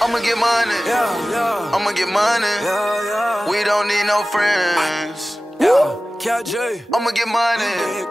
I'ma get money. Yeah, yeah. I'ma get money. Yeah, yeah. We don't need no friends. Yeah. Kap G. I'ma get money.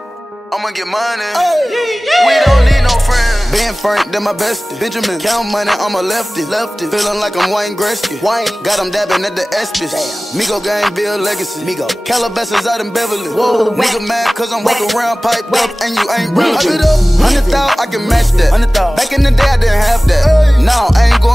I'ma get money. We don't need no friends. Ben Frank, then my bestie. Benjamin, count money, I'm a lefty. Lefty, feeling like I'm Wayne Gretzky. Wayne, got him dabbing at the ESPYs. Migo gang, build legacy. Migo, Calabasas out in Beverly. Whoa, nigga mad cause I'm walking around piped up and you ain't relevant. Hundred thousand, I can match that. Back in the day, I didn't have that. Now I ain't going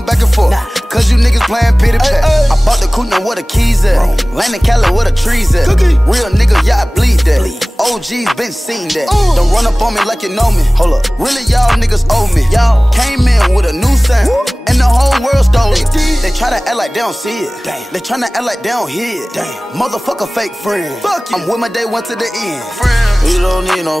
and forth. Cause you niggas playing pity pat. I bought the now where the keys at? Landing Cali, where the trees at? Real nigga, yeah, I bleed that. OG's been seen that. Don't run up on me like you know me. Hold up. Really, y'all niggas owe me. Y'all came in with a new sound. And the whole world stole it. They try to act like they don't see it. They tryna act like they don't hear it. Motherfucker, fake friend. Fuck you. I'm with my day one to the end. Friends. We don't need no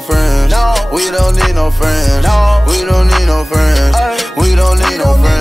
friends. No. We don't need no friends. No. We don't need no friends. Ay. We don't need no friends.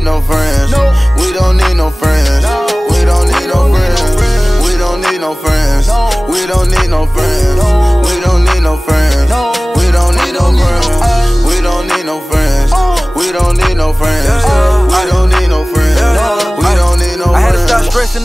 Need no friends. We don't need no friends. We don't need no don't need no friends. friends. We don't need no friends. We don't need no friends.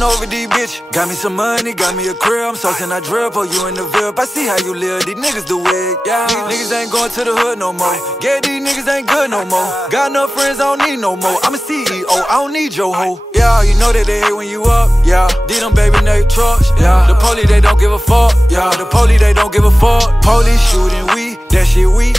Over these bitch. Got me some money, got me a crib. I'm saucing I drip for you in the VIP. I see how you live. These niggas do it. Yeah. These niggas ain't going to the hood no more. Yeah, these niggas ain't good no more. Got no friends, I don't need no more. I'm a CEO, I don't need your hoe. Yeah, you know that they hate when you up. Yeah. Did them baby Nate trucks. Yeah. The police, they don't give a fuck. Yeah. The police, they don't give a fuck. Police shooting we, that shit we.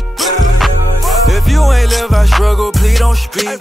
If you ain't live, I struggle, please don't speak.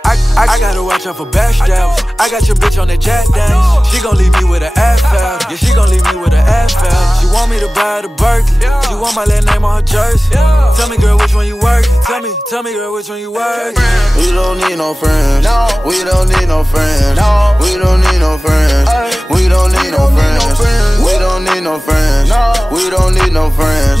I, I, I gotta watch out for bash jabs. I got your bitch on the jack dance. She gon' leave me with an ass foul. Yeah, she gon' leave me with an ass foul. She want me to buy her the Berkeley. She want my last name on her jersey. Tell me, girl, which one you work? Tell me, tell me, girl, which one you work? We don't need no friends. No. We don't need no friends. No. We don't need no friends. Ay. We don't need no friends. We don't need no friends. friends. We don't need no friends.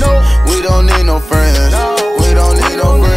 No. We don't need no friends. No. We don't need no friends. No.